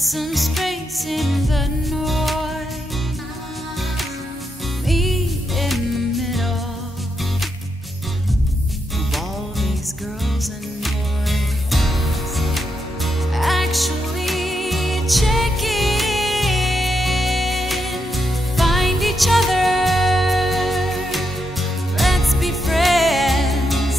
some space in the noise.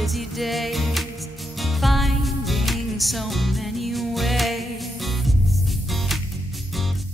busy days, finding so many ways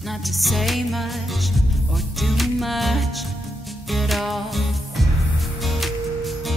not to say much or do much at all.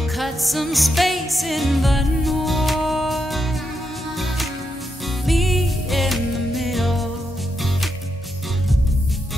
Cut some space in the north, me in the middle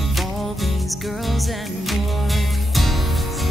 of all these girls and boys.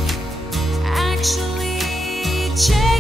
Actually, change.